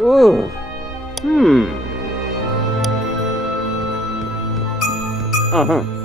Ooh. Hmm. Uh-huh.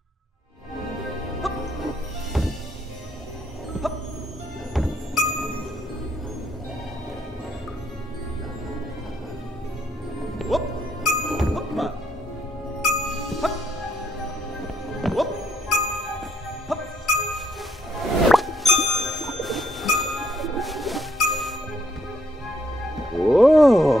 Whoa.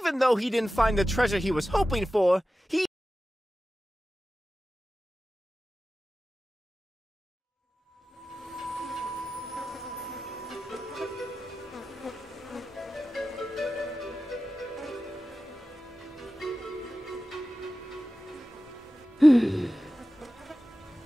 Even though he didn't find the treasure he was hoping for, he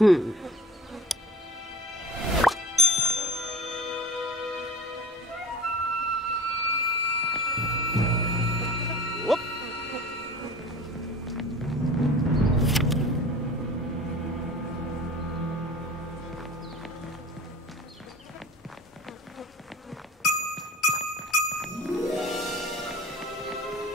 Whoop.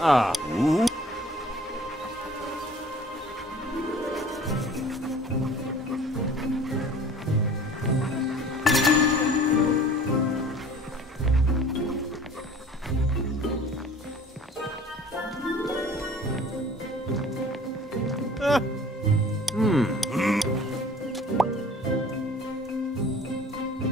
Ah.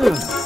嗯。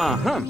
Uh-huh.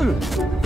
Uh-uh.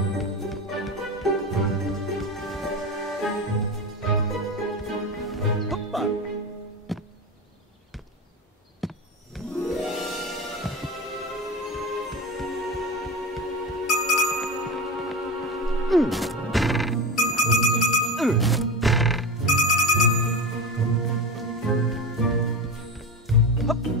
Hop.